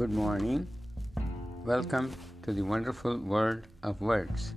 Good morning. Welcome to the wonderful world of words.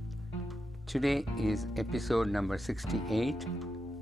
Today is episode number 68,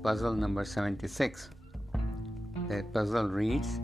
puzzle number 76. The puzzle reads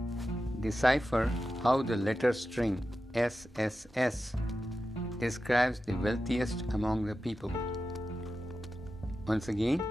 Decipher how the letter string SSS describes the wealthiest among the people. Once again,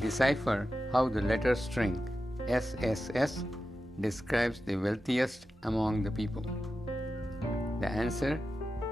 decipher how the letter string SSS describes the wealthiest among the people. The answer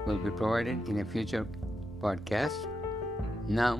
will be provided in a future podcast. Now,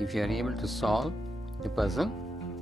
if you are able to solve the puzzle,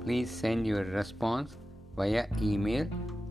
please send your response via email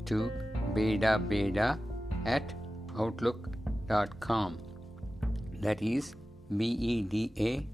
to bedabeda at outlook.com. That is B E D A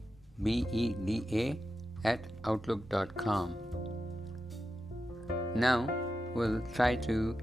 B E D A at outlook.com. Now, we'll try to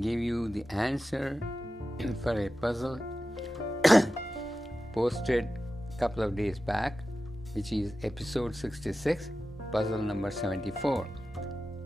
give you the answer for a puzzle posted a couple of days back, which is episode 66, puzzle number 74.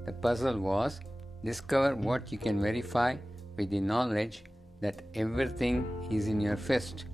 The puzzle was discover what you can verify with the knowledge that everything is in your fist.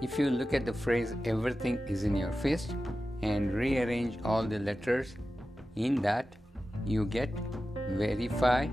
If you look at the phrase everything is in your fist and rearrange all the letters in that, you get verify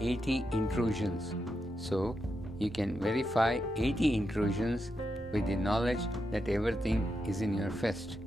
80 intrusions. So you can verify 80 intrusions with the knowledge that everything is in your fist.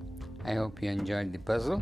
I hope you enjoyed the puzzle.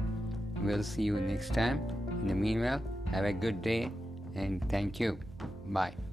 We'll see you next time. In the meanwhile, have a good day and thank you. Bye.